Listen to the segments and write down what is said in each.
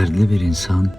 Dərdli bir insan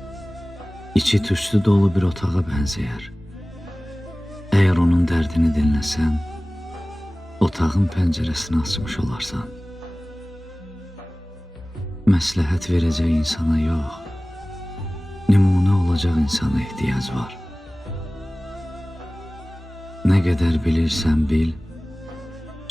içi tüstü dolu bir otağa bənzəyər. Əgər onun dərdini dinləsən, otağın pəncərəsini açmış olarsan. Məsləhət verəcək insana yox, nümunə olacaq insana ehtiyac var. Nə qədər bilirsən bil,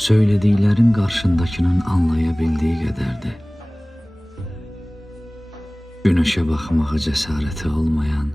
söylədiklərin qarşındakının anlaya bildiyi qədərdir. Günəşə baxmağa cəsarəti olmayan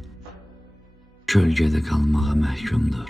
kölgədə qalmağa məhkumdur.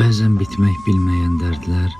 Bəzən bitmək bilməyən dərdlər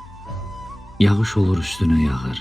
yağış olur üstünə yağır.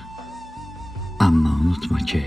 Amma unutma ki,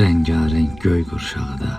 rəngarəng göy qurşağı da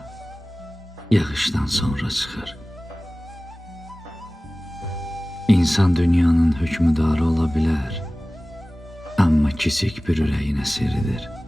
yağışdan sonra çıxır. İnsan dünyanın hökmüdarı ola bilər, amma kiçik bir ürəyin əsiridir.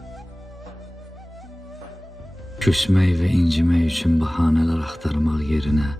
Küsmək və incimək üçün bahanələr axtarmaq yerinə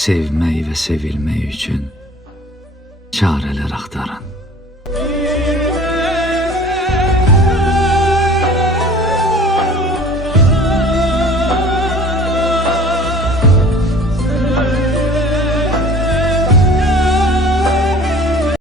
sevmək və sevilmək üçün çarələr axtarın.